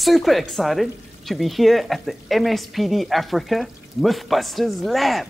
super excited to be here at the MSPD Africa Mythbusters Lab.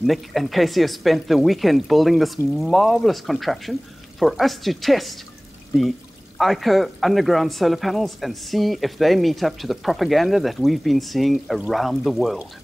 Nick and Casey have spent the weekend building this marvelous contraption for us to test the Aiko underground solar panels and see if they meet up to the propaganda that we've been seeing around the world.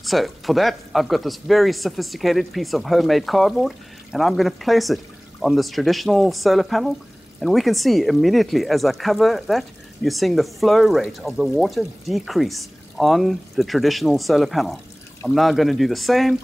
So for that, I've got this very sophisticated piece of homemade cardboard and I'm going to place it on this traditional solar panel. And we can see immediately as I cover that, you're seeing the flow rate of the water decrease on the traditional solar panel. I'm now going to do the same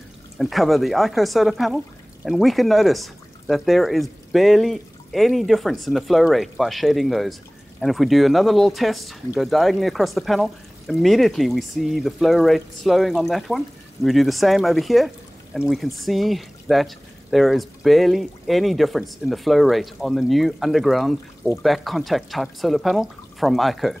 and cover the Aiko solar panel. And we can notice that there is barely any difference in the flow rate by shading those. And if we do another little test and go diagonally across the panel, immediately we see the flow rate slowing on that one. We do the same over here, and we can see that there is barely any difference in the flow rate on the new underground or back contact type solar panel from Aiko.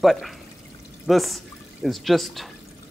But this is just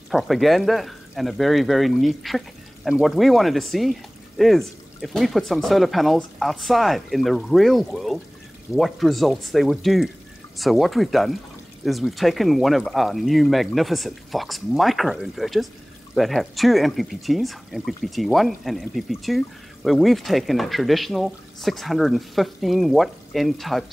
propaganda and a very, very neat trick. And what we wanted to see is if we put some solar panels outside in the real world, what results they would do. So what we've done is we've taken one of our new magnificent Fox micro inverters that have two MPPTs, MPPT1 and MPP2, where we've taken a traditional 615 watt N-type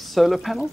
solar panel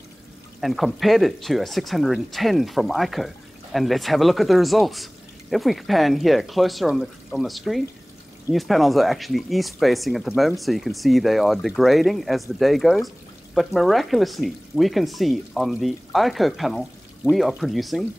and compared it to a 610 from Aiko. And let's have a look at the results. If we pan here closer on the, on the screen, these panels are actually east facing at the moment, so you can see they are degrading as the day goes. But miraculously, we can see on the Aiko panel, we are producing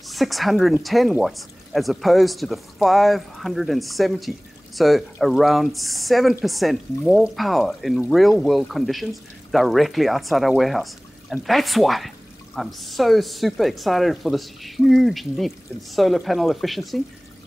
610 watts as opposed to the 570. So around 7% more power in real world conditions directly outside our warehouse. And that's why I'm so super excited for this huge leap in solar panel efficiency.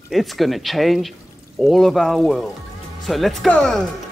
It's going to change all of our world. So let's go!